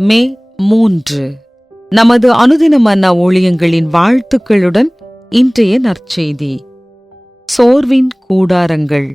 மே மூன்று. நமது அனுதின மன்னா ஊழியங்களின் வாழ்த்துக்களுடன் இன்றைய நற்செய்தி. சோர்வின் கூடாரங்கள்.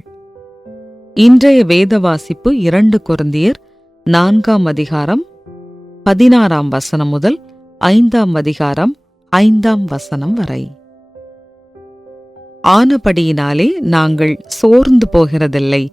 இன்றைய வேத வாசிப்பு இரண்டு குருந்தியர் நான்காம் அதிகாரம் பதினாறாம் வசனம் முதல் ஐந்தாம் அதிகாரம் ஐந்தாம் வசனம் வரை. ஆனபடியினாலே நாங்கள் சோர்ந்து போகிறதில்லை.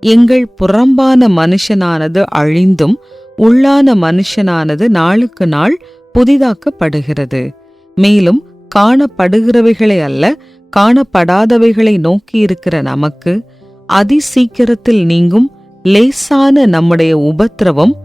எங்கள் புறம்பான மனுஷனானது அழிந்தும் உள்ளான மனுஷனானது நாளுக்கு நாள் புதிதாக்கப்படுகிறது. மேலும் காணப்படுகிறவைகளை அல்ல காணப்படாதவைகளை நோக்கியிருக்கிற நமக்கு அதிசீக்கிரத்தில் நீங்கும் லேசான நம்முடைய உபத்திரவம்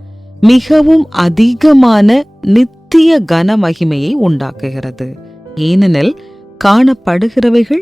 மிகவும் அதிகமான நித்திய கன மகிமையை உண்டாக்குகிறது. ஏனெனில் காணப்படுகிறவைகள்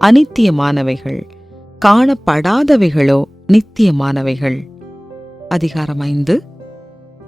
அனித்தியமானவைகள் காணப்படாதவைகளோ நித்தியமானவைகள். அதிகாரம் ஐந்து.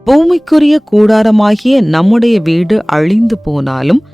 பூமிக்குரிய கூடாரமாகிய நம்முடைய வீடு அழிந்து போனாலும்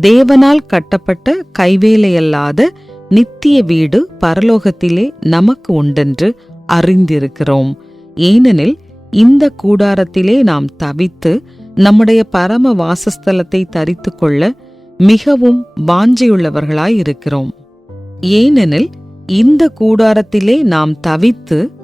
தேவனால் கட்டப்பட்ட கைவேலையல்லாத நித்திய வீடு பரலோகத்திலே நமக்கு உண்டென்று அறிந்திருக்கிறோம். ஏனெனில் இந்த கூடாரத்திலே நாம் தவித்து நம்முடைய பரம வாசஸ்தலத்தை தரித்து கொள்ள மிகவும் வாஞ்சையுள்ளவர்களாயிருக்கிறோம். ஏனெனில் இந்த கூடாரத்திலே நாம் தவித்து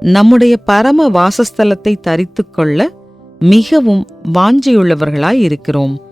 நம்முடைய பரம வாசஸ்தலத்தை தரித்து கொள்ள மிகவும் வாஞ்சையுள்ளவர்களாய் இருக்கிறோம்.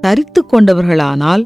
தரித்து கொண்டவர்களானால்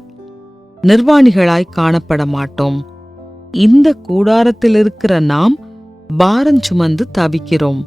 நிர்வாணிகளாய் காணப்பட மாட்டோம். இந்த கூடாரத்தில் இருக்கிற நாம் பாரஞ்சுமந்து தவிக்கிறோம்.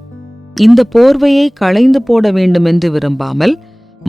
இந்த போர்வையை களைந்து போட வேண்டுமென்று விரும்பாமல்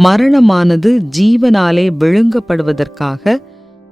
மரணமானது ஜீவனாலே விழுங்கப்படுவதற்காக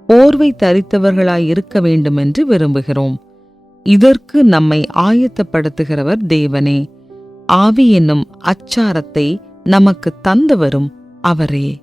போர்வை தரித்தவர்களாய் இருக்க வேண்டுமென்று விரும்புகிறோம். இதற்கு நம்மை ஆயத்தப்படுத்துகிறவர் தேவனே. ஆவி என்னும் அச்சாரத்தை நமக்கு தந்தவரும் அவரே.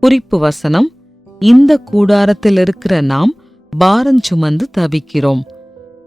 குறிப்பு வசனம் இந்த கூடாரத்தில் இருக்கிற நாம் பாரஞ்சுமந்து தவிக்கிறோம்.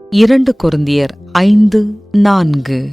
இரண்டு கொருந்தியர் ஐந்து நான்கு.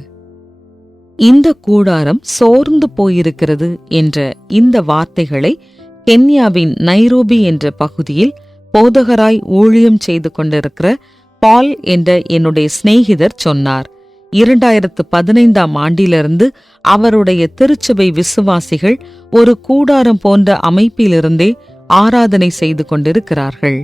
இந்த கூடாரம் சோர்ந்து போயிருக்கிறது என்ற இந்த வார்த்தைகளை கென்யாவின் நைரோபி என்ற பகுதியில் போதகராய் ஊழியம் செய்து கொண்டிருக்கிற பால் என்ற என்னுடைய சிநேகிதர் சொன்னார். இரண்டாயிரத்து பதினைந்தாம் ஆண்டிலிருந்து அவருடைய திருச்சபை விசுவாசிகள் ஒரு கூடாரம் போன்ற அமைப்பிலிருந்தே ஆராதனை செய்து கொண்டிருக்கிறார்கள்.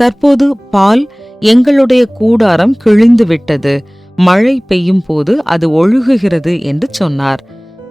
தற்போது பால் எங்களுடைய கூடாரம் கிழிந்து விட்டது மழை பெய்யும் போது அது ஒழுகுகிறது என்று சொன்னார்.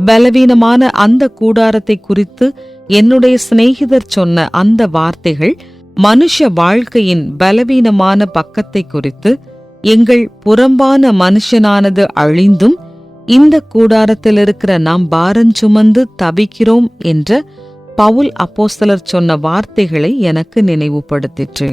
பலவீனமான அந்த கூடாரத்தை குறித்து என்னுடைய சிநேகிதர் சொன்ன அந்த வார்த்தைகள் மனுஷ வாழ்க்கையின் பலவீனமான பக்கத்தை குறித்து எங்கள் புறம்பான மனுஷனானது அழிந்தும் இந்த கூடாரத்தில் இருக்கிற நாம் பாரஞ்சுமந்து தவிக்கிறோம் என்ற பவுல் அப்போஸ்தலர் சொன்ன வார்த்தைகளை எனக்கு நினைவுபடுத்திற்று.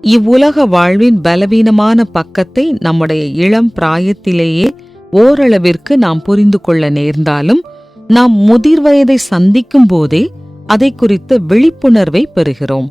இவ்வுலக வாழ்வின் பலவீனமான பக்கத்தை நம்முடைய இளம் பிராயத்திலேயே ஓரளவிற்கு நாம் புரிந்து கொள்ள நேர்ந்தாலும் நாம் முதிர் வயதை சந்திக்கும் போதே அதை குறித்த விழிப்புணர்வை பெறுகிறோம்.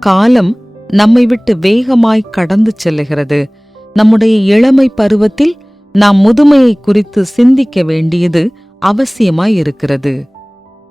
காலம் நம்மை விட்டு வேகமாய் கடந்து செல்லுகிறது. நம்முடைய இளமை பருவத்தில் நாம் முதுமையை குறித்து சிந்திக்க வேண்டியது அவசியமாய் இருக்கிறது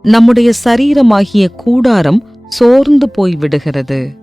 நம்முடைய சரீரமாகிய கூடாரம் சோர்ந்து போய் விடுகிறது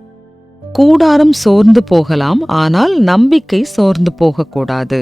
கூடாரம் சோர்ந்து போகலாம் ஆனால் நம்பிக்கை சோர்ந்து போகக்கூடாது.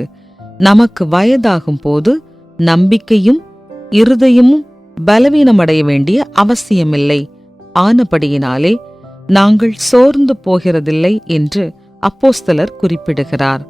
நமக்கு வயதாகும் போது நம்பிக்கையும் இருதயமும் பலவீனமடைய வேண்டிய அவசியமில்லை. ஆனபடியினாலே நாங்கள் சோர்ந்து போகிறதில்லை என்று அப்போஸ்தலர் குறிப்பிடுகிறார்.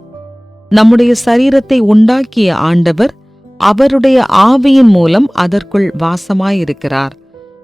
நம்முடைய சரீரத்தை உண்டாக்கிய ஆண்டவர் அவருடைய ஆவியின் மூலம் அதற்குள் வாசமாயிருக்கிறார்.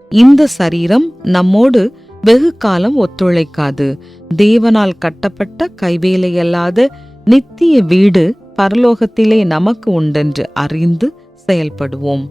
இந்த சரீரம் நம்மோடு வெகு காலம் ஒத்துழைக்காது. தேவனால் கட்டப்பட்ட கைவேலையல்லாத நித்திய வீடு பரலோகத்திலே நமக்கு உண்டென்று அறிந்து செயல்படுவோம்.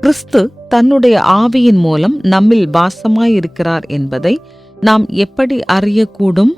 கிறிஸ்து தன்னுடைய ஆவியின் மூலம் நம்மில் வாசமாயிருக்கிறார் என்பதை நாம் எப்படி அறியக்கூடும்?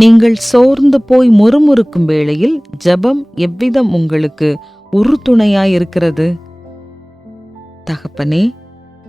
நீங்கள் சோர்ந்து போய் முறுமுறுக்கும் வேளையில் ஜபம் எவ்விதம் உங்களுக்கு உறுதுணையாயிருக்கிறது? தகப்பனே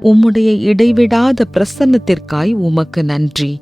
உம்முடைய இடைவிடாத பிரசன்னத்திற்காய் உமக்கு நன்றி.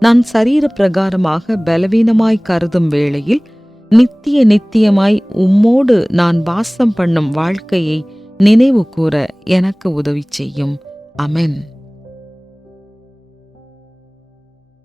நான் சரீர பிரகாரமாக பலவீனமாய் கருதும் வேளையில் நித்திய நித்தியமாய் உம்மோடு நான் வாசம் பண்ணும் வாழ்க்கையை நினைவு கூற எனக்கு உதவி செய்யும். அமென்.